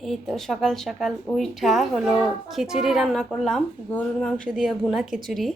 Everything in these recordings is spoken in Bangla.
এই তো সকাল সকাল উইঠা হলো খিচুড়ি রান্না করলাম গরুর মাংস দিয়ে ভুনা খিচুড়ি।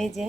এই যে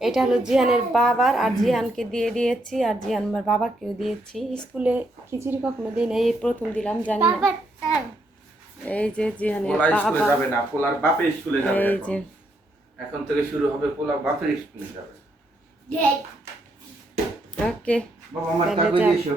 এটা হলো জিহানের বাবার আর জিহানকে দিয়ে দিয়েছি আর জিহান আমার বাবাকেও দিয়েছি। স্কুলে খিচুড়ি কখনো দিই না এই প্রথম দিলাম জানি না। এই যে জিহানের বাবা। যাবে না পোলার বাপে স্কুলে যাবে এই যে। এখন থেকে শুরু হবে পোলা বাপের স্কুলে যাবে। ওকে। বাবা আমার কাগজ এসো।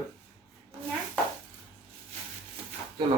চলো।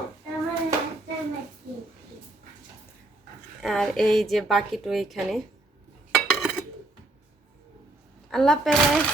আর এই যে বাকিটা এখানে। আল্লাহ হাফেজ।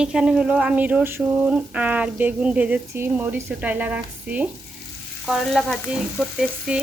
এইখানে হলো আমি রসুন আর বেগুন ভেজেছি মরিচও টাইলা রাখছি করলা ভাজি করতেছি।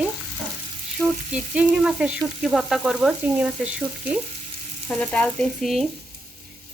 শুটকি, চিংড়ি মাছের শুটকি ভর্তা করব। চিংড়ি মাছের শুটকি হলো টালতেছি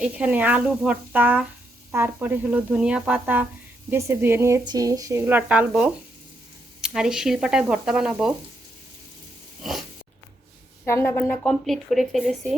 এখানে আলু ভর্তা, তারপরে হলো ধনিয়া পাতা বেছে ধুয়ে নিয়েছি, সেগুলো টালবো। আর এই শিলপাটায় ভর্তা বানাবো। রান্না বান্না কমপ্লিট করে ফেলেছি।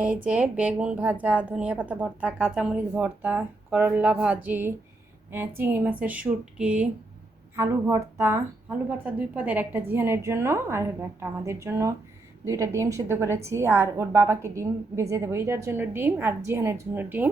এই যে বেগুন ভাজা, ধনিয়া পাতা ভর্তা, কাঁচামরিচ ভর্তা, করলা ভাজি চিংড়ি মাছের শুটকি আলু ভর্তা আলু ভর্তা দুই পদের একটা জিহানের জন্য আর হলো একটা আমাদের জন্য। দুইটা ডিম সিদ্ধ করেছি আর ওর বাবাকে ডিম ভেজে দেবো। এটার জন্য ডিম আর জিহানের জন্য ডিম।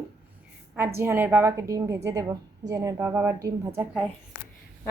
আর জিহানের বাবাকে ডিম ভেজে দেবো। জিহানের বাবা আবার ডিম ভাজা খায়।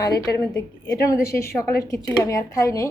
আর এটার মধ্যে এটার মধ্যে সেই সকালের খিচুড়ি আমি আর খাই নাই।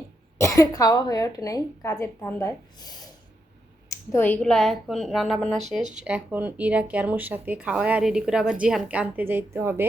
খাওয়া হয়ে ওঠে নাই কাজের ধান্দায়। তো এইগুলো এখন রান্নাবান্না শেষ। এখন ইরা ক্যারমুর সাথে খাওয়ায় আর রেডি করে আবার জিহানকে আনতে যাইতে হবে।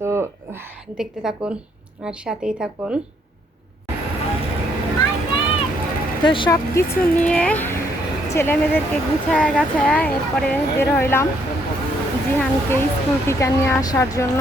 তো, দেখতে থাকুন আর সাথেই থাকুন। তো সব কিছু নিয়ে ছেলে মেয়েদেরকে গুছায় গাছায় এরপরে বের হইলাম জিহানকে স্কুল থেকে নিয়ে আসার জন্য।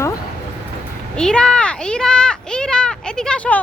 ইরা ইরা ইরা, এদিকে আসো।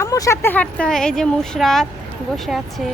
আম্মুর সাথে হাঁটতে হয়, এই যে মুশরাত বসে আছে।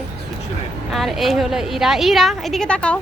আর এই হলো ইরা ইরা, এদিকে তাকাও।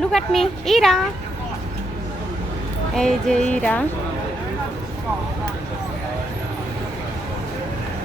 Look at me Ira. এই যে ইরা।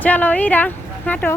চলো ইরা হাঁটো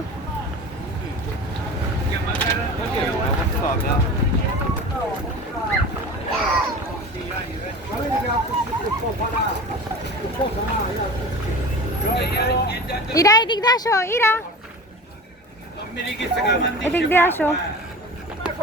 ইরা এদিক দিয়ে আসো ইরা এদিক দিয়ে আসো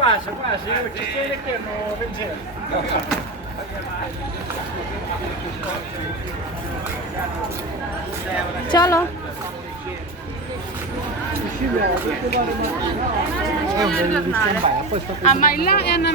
চলো Amaila e na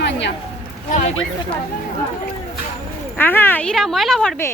manhã. আহা ইরা ময়লা ভরবে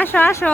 আসো আসো